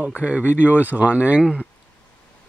Okay, video is running.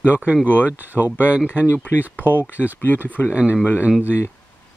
Looking good. So Ben, can you please poke this beautiful animal in the...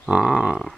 Ah.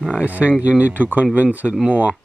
I think you need to convince it more.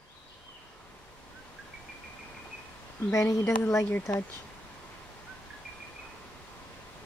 Benny, he doesn't like your touch.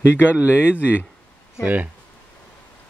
He got lazy. Yeah.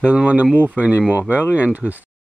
Doesn't want to move anymore. Very interesting.